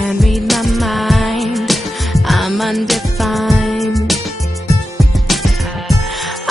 can't read my mind. I'm undefined.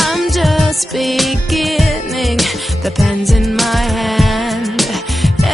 I'm just beginning. The pen's in my hand,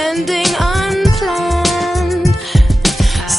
ending unplanned.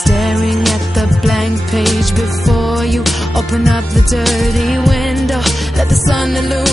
Staring at the blank page before you. Open up the dirty window, let the sun illuminate.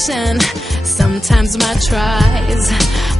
Tradition. Sometimes my tries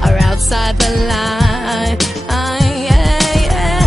are outside the line. yeah, yeah.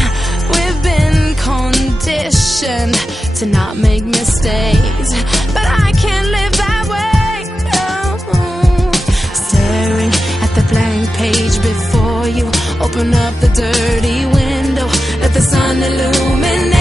We've been conditioned to not make mistakes, but I can't live that way. no. Staring at the blank page before you, open up the dirty window, let the sun illuminate.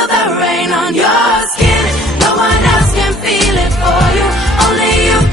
feel the rain on your skin. No one else can feel it for you, only you